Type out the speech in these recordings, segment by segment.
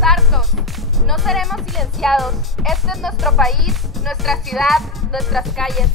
No seremos silenciados. Este es nuestro país, nuestra ciudad, nuestras calles.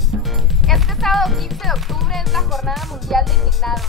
Este sábado 15 de octubre es la Jornada Mundial de Indignados.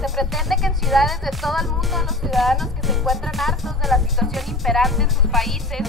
Se pretende que en ciudades de todo el mundo los ciudadanos que se encuentran hartos de la situación imperante en sus países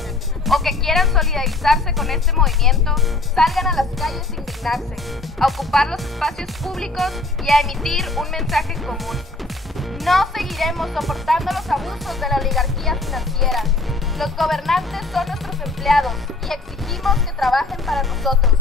o que quieran solidarizarse con este movimiento salgan a las calles a indignarse, a ocupar los espacios públicos y a emitir un mensaje común. No seguiremos soportando los abusos de la oligarquía financiera. Los gobernantes son nuestros empleados y exigimos que trabajen para nosotros,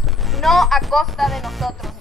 no a costa de nosotros.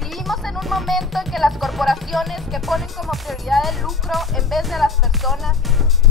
Vivimos en un momento en que las corporaciones que ponen como prioridad el lucro en vez de las personas,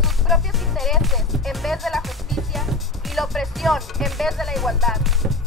sus propios intereses en vez de la justicia y la opresión en vez de la igualdad,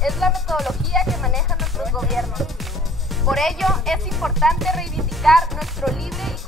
es la metodología que manejan nuestros gobiernos. Por ello, es importante reivindicar nuestro libre y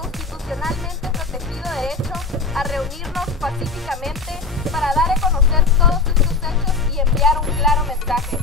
protegido derecho a reunirnos pacíficamente para dar a conocer todos estos hechos y enviar un claro mensaje.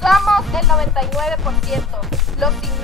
Somos el 99%, los sin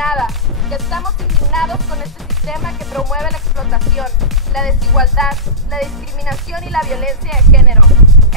que estamos indignados con este sistema que promueve la explotación, la desigualdad, la discriminación y la violencia de género.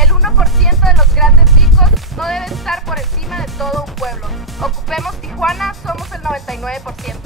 El 1% de los grandes ricos no debe estar por encima de todo un pueblo. Ocupemos Tijuana, somos el 99%.